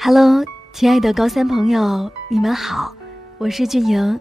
Hello，亲爱的高三朋友，你们好，我是俊莹，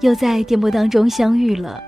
又在电波当中相遇了。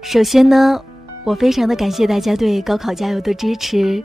首先呢，我非常的感谢大家对高考加油的支持。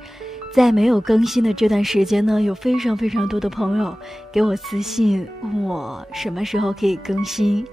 在没有更新的这段时间呢，有非常非常多的朋友给我私信问我什么时候可以更新，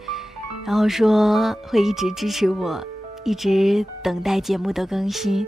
然后说会一直支持我，一直等待节目的更新，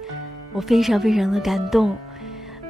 我非常非常的感动。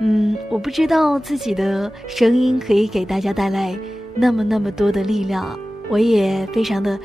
嗯，我不知道自己的声音可以给大家带来那么那么多的力量，我也非常的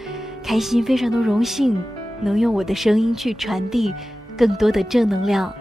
开心，非常的荣幸能用我的声音去传递更多的正能量。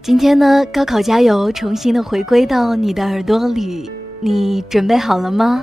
今天呢，高考加油，重新的回归到你的耳朵里，你准备好了吗？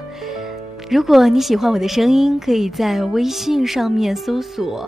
如果你喜欢我的声音，可以在微信上面搜索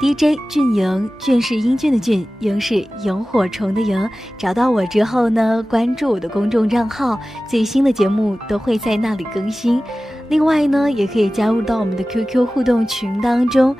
“DJ 俊莹”，俊是英俊的俊，莹是萤火虫的萤。找到我之后呢，关注我的公众账号，最新的节目都会在那里更新。另外呢，也可以加入到我们的 QQ 互动群当中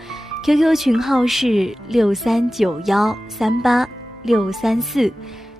，QQ 群号是六三九幺三八。六三四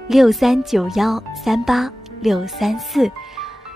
六三九幺三八六三四，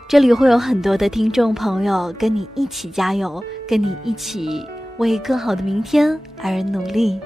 这里会有很多的听众朋友跟你一起加油，跟你一起为更好的明天而努力。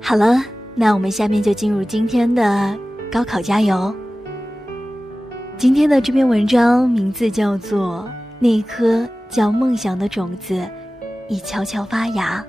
好了，那我们下面就进入今天的高考加油。今天的这篇文章名字叫做《那颗叫梦想的种子已悄悄发芽》。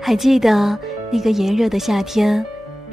还记得那个炎热的夏天，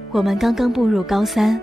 我们刚刚步入高三，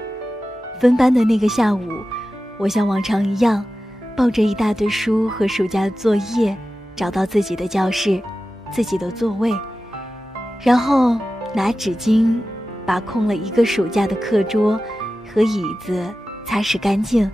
分班的那个下午，我像往常一样，抱着一大堆书和暑假作业，找到自己的教室，自己的座位，然后拿纸巾把空了一个暑假的课桌和椅子擦拭干净。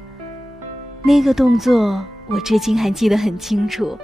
那个动作我至今还记得很清楚，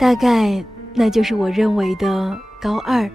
大概那就是我认为的。高二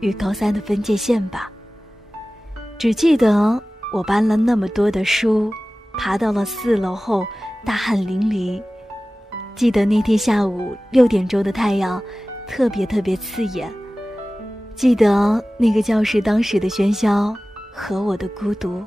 与高三的分界线吧。只记得我搬了那么多的书，爬到了四楼后，大汗淋漓。记得那天下午六点钟的太阳，特别特别刺眼。记得那个教室当时的喧嚣和我的孤独。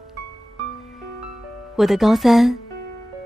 我的高三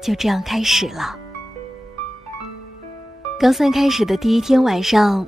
就这样开始了。高三开始的第一天晚上。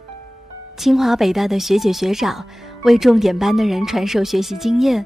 清华北大的学姐学长为重点班的人传授学习经验，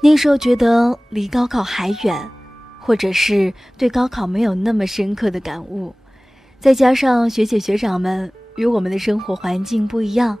那时候觉得离高考还远，或者是对高考没有那么深刻的感悟，再加上学姐学长们与我们的生活环境不一样，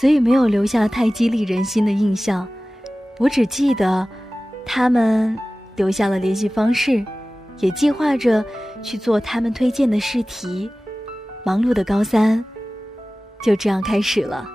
所以没有留下太激励人心的印象。我只记得，他们留下了联系方式，也计划着去做他们推荐的试题。忙碌的高三。就这样开始了。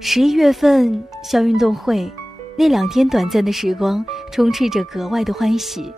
十一月份校运动会，那两天短暂的时光充斥着格外的欢喜。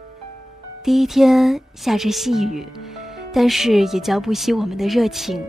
第一天下着细雨，但是也浇不熄我们的热情，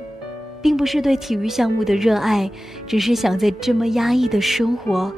并不是对体育项目的热爱，只是想在这么压抑的生活，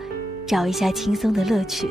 找一下轻松的乐趣。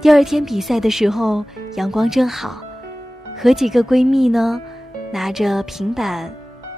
第二天比赛的时候，阳光正好，和几个闺蜜呢，拿着平板。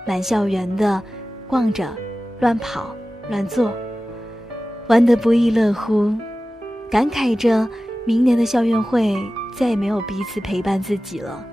满校园的逛着，乱跑乱坐，玩得不亦乐乎，感慨着明年的校运会再也没有彼此陪伴自己了。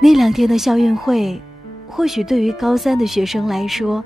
那两天的校运会，或许对于高三的学生来说，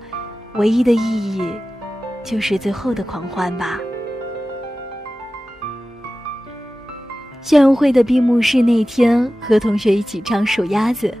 唯一的意义就是最后的狂欢吧。校运会的闭幕式那天，和同学一起唱数鸭子。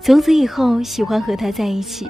从此以后，喜欢和他在一起。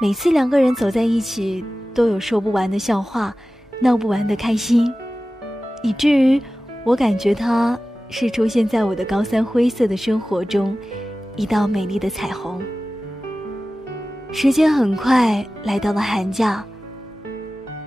每次两个人走在一起，都有说不完的笑话，闹不完的开心，以至于我感觉他是出现在我的高三灰色的生活中，一道美丽的彩虹。时间很快来到了寒假。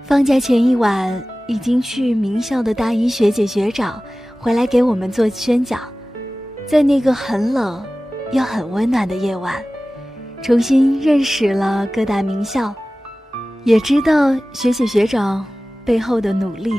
放假前一晚，已经去名校的大一学姐学长回来给我们做宣讲，在那个很冷。又很温暖的夜晚，重新认识了各大名校，也知道学姐学长背后的努力。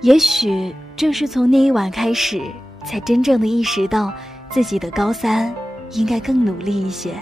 也许正是从那一晚开始，才真正的意识到自己的高三应该更努力一些。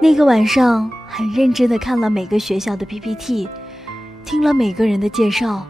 那个晚上，很认真的看了每个学校的 PPT，听了每个人的介绍，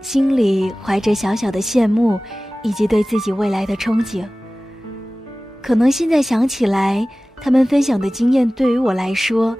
心里怀着小小的羡慕，以及对自己未来的憧憬。可能现在想起来，他们分享的经验对于我来说，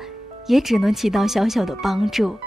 也只能起到小小的帮助。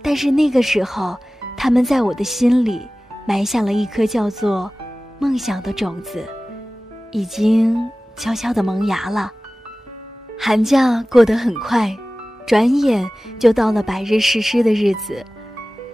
但是那个时候，他们在我的心里埋下了一颗叫做梦想的种子，已经悄悄的萌芽了。寒假过得很快，转眼就到了百日誓师的日子。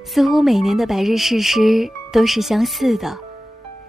似乎每年的百日誓师都是相似的，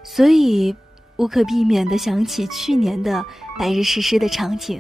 所以无可避免地想起去年的百日誓师的场景。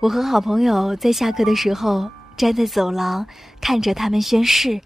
我和好朋友在下课的时候站在走廊，看着他们宣誓，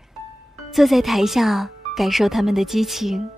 坐在台下感受他们的激情。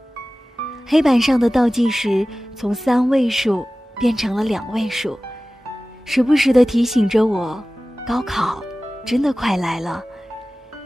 黑板上的倒计时从三位数变成了两位数，时不时的提醒着我，高考真的快来了。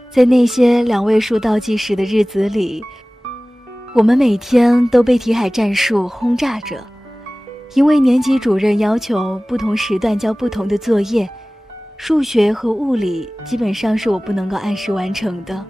在那些两位数倒计时的日子里，我们每天都被题海战术轰炸着，因为年级主任要求不同时段交不同的作业，数学和物理基本上是我不能够按时完成的。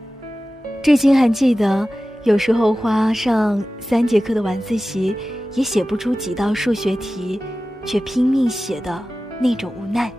至今还记得，有时候花上三节课的晚自习，也写不出几道数学题，却拼命写的那种无奈。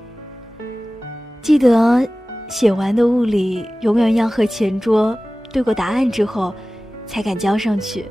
记得。写完的物理永远要和前桌对过答案之后，才敢交上去。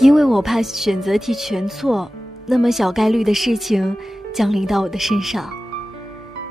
因为我怕选择题全错，那么小概率的事情降临到我的身上。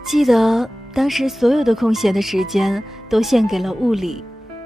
记得当时所有的空闲的时间都献给了物理，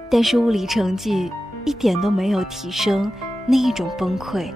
但是物理成绩一点都没有提升，那一种崩溃。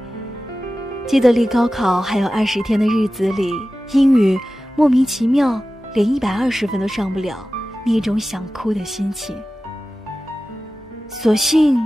记得离高考还有二十天的日子里，英语莫名其妙。连一百二十分都上不了，那种想哭的心情。所幸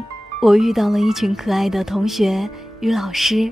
我遇到了一群可爱的同学与老师，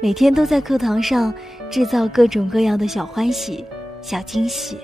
每天都在课堂上制造各种各样的小欢喜、小惊喜。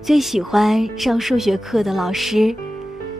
最喜欢上数学课的老师，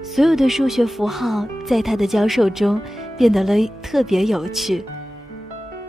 所有的数学符号在他的教授中变得了特别有趣。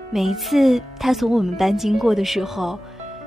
每一次他从我们班经过的时候，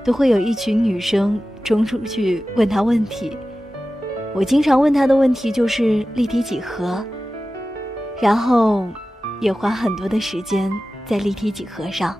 都会有一群女生。冲出去问他问题，我经常问他的问题就是立体几何，然后也花很多的时间在立体几何上。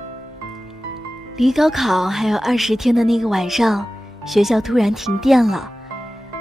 离高考还有二十天的那个晚上，学校突然停电了。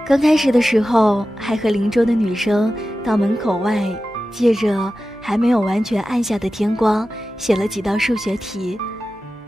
刚开始的时候，还和邻桌的女生到门口外，借着还没有完全暗下的天光，写了几道数学题，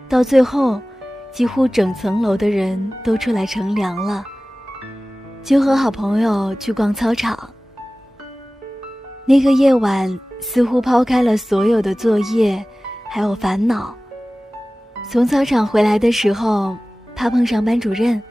到最后。几乎整层楼的人都出来乘凉了，就和好朋友去逛操场。那个夜晚似乎抛开了所有的作业，还有烦恼。从操场回来的时候，怕碰上班主任，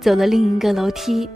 走了另一个楼梯，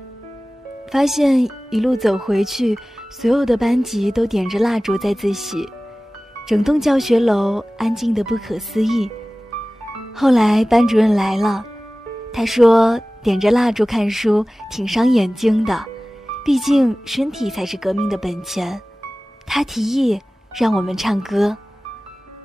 发现一路走回去，所有的班级都点着蜡烛在自习，整栋教学楼安静的不可思议。后来班主任来了，他说：“点着蜡烛看书挺伤眼睛的，毕竟身体才是革命的本钱。”他提议让我们唱歌，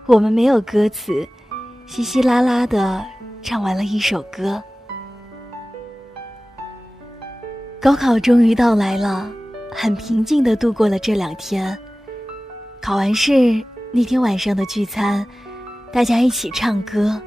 我们没有歌词，稀稀拉拉的唱完了一首歌。高考终于到来了，很平静的度过了这两天。考完试那天晚上的聚餐，大家一起唱歌。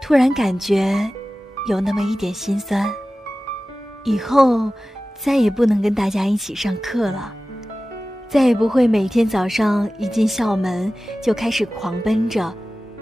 突然感觉有那么一点心酸，以后再也不能跟大家一起上课了，再也不会每天早上一进校门就开始狂奔着，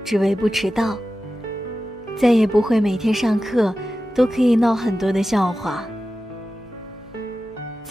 只为不迟到。再也不会每天上课都可以闹很多的笑话，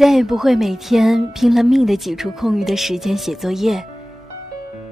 再也不会每天拼了命的挤出空余的时间写作业。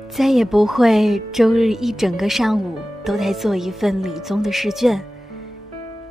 再也不会周日一整个上午都在做一份理综的试卷，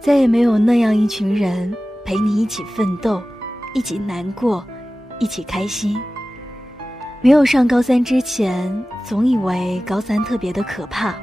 再也没有那样一群人陪你一起奋斗，一起难过，一起开心。没有上高三之前，总以为高三特别的可怕。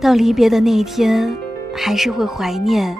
到离别的那一天，还是会怀念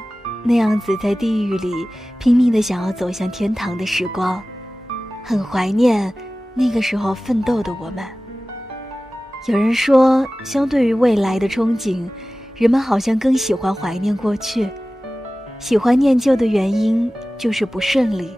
那样子在地狱里拼命的想要走向天堂的时光，很怀念那个时候奋斗的我们。有人说，相对于未来的憧憬，人们好像更喜欢怀念过去。喜欢念旧的原因就是不顺利。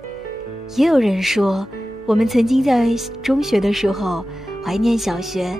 也有人说，我们曾经在中学的时候怀念小学，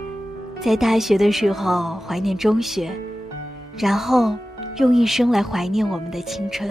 在大学的时候怀念中学，然后用一生来怀念我们的青春。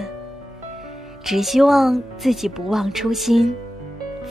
只希望自己不忘初心，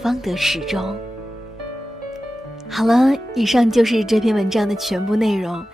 方得始终。好了，以上就是这篇文章的全部内容。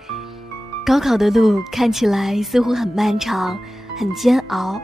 高考的路看起来似乎很漫长、很煎熬，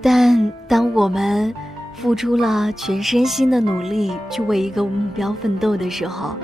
但当我们付出了全身心的努力去为一个目标奋斗的时候，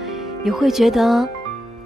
你会觉得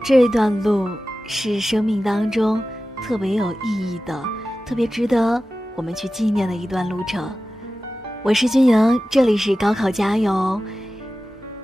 这段路是生命当中特别有意义的，特别值得我们去纪念的一段路程。我是君莹，这里是高考加油，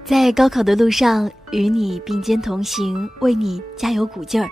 在高考的路上与你并肩同行，为你加油鼓劲儿。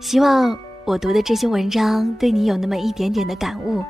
希望我读的这些文章对你有那么一点点的感悟，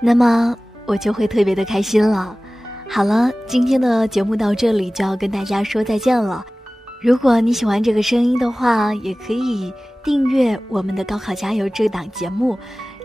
那么我就会特别的开心了。好了，今天的节目到这里就要跟大家说再见了。如果你喜欢这个声音的话，也可以订阅我们的高考加油这档节目。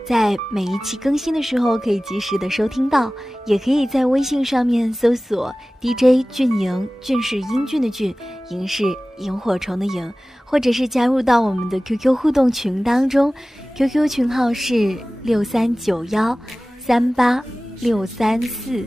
在每一期更新的时候，可以及时的收听到，也可以在微信上面搜索 DJ 俊莹，俊是英俊的俊，莹是萤火虫的萤，或者是加入到我们的 QQ 互动群当中，QQ 群号是六三九幺三八六三四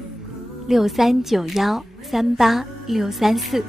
六三九幺三八六三四，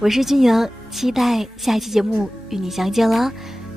我是俊莹，期待下一期节目与你相见了，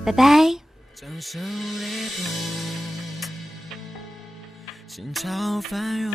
拜拜。掌声雷动心潮翻涌，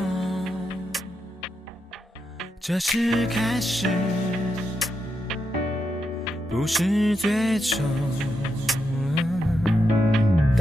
这是开始，不是最终。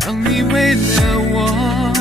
当你为了我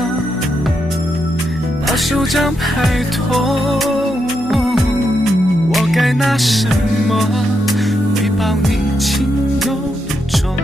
把手掌拍痛，我该拿什么回报你情有独钟？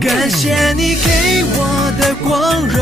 感谢你给我的光荣，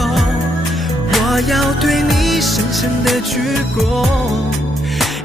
我要对你深深的鞠躬，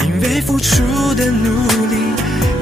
因为付出的努力，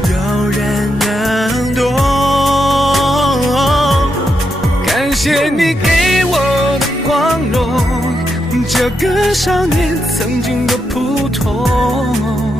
有人能懂。感谢你给我的光荣，这个少年曾经多普通，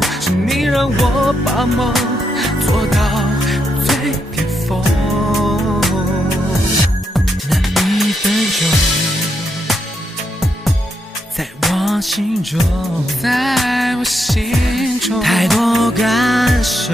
让我把梦做到最巅峰。你始终在我。心中，在我心中，太多感受，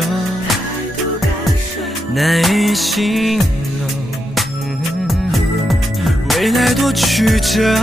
难以形容。未来多曲折，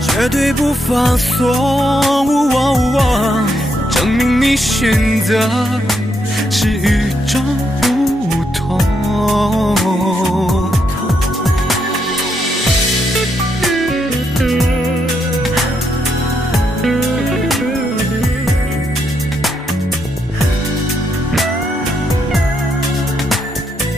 绝对不放松。的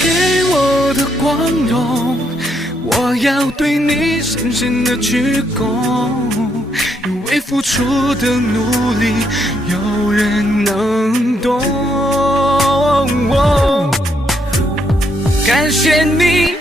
给我的光荣，我要对你深的鞠躬，因为付出的努力，有人能懂。感谢你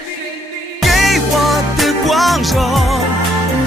给我的光荣，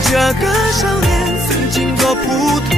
这个少年曾经多普通，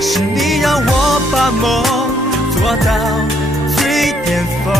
是你让我把梦做到远方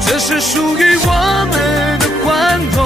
这是属于我们的欢荣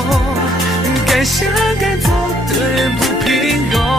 敢想敢做的人不平庸。